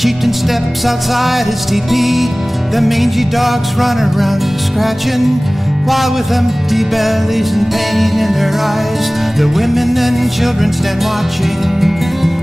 Chieftain steps outside his teepee. The mangy dogs run around scratching, while with empty bellies and pain in their eyes, the women and children stand watching.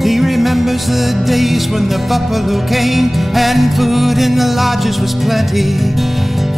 He remembers the days when the buffalo came and food in the lodges was plenty.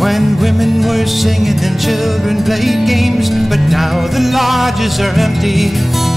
When women were singing and children played games, but now the lodges are empty.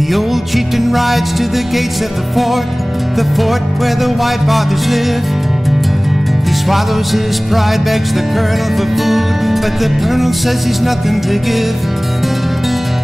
The old chieftain rides to the gates of the fort, the fort where the white fathers live. He swallows his pride, begs the colonel for food, but the colonel says he's nothing to give.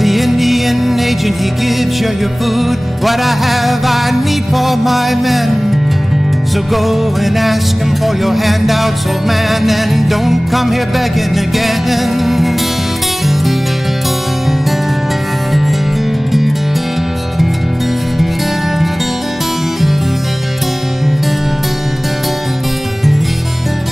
The Indian agent he gives you your food, what I have I need for my men. So go and ask him for your handouts, old man, and don't come here begging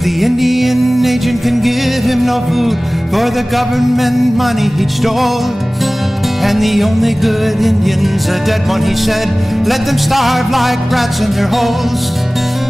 The Indian agent can give him no food for the government money he'd stole. And the only good Indian's a dead one, he said. Let them starve like rats in their holes.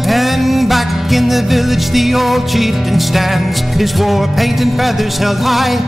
And back in the village, the old chieftain stands, his war paint and feathers held high.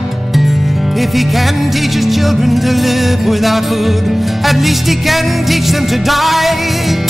If he can teach his children to live without food, at least he can teach them to die.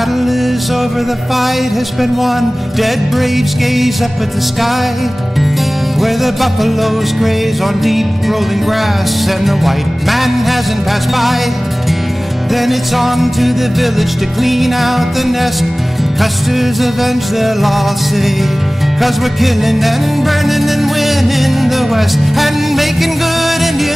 Battle is over, the fight has been won. Dead braves gaze up at the sky, where the buffaloes graze on deep rolling grass, and the white man hasn't passed by. Then it's on to the village to clean out the nest. Custers avenge their loss? Cause we're killing and burning and winning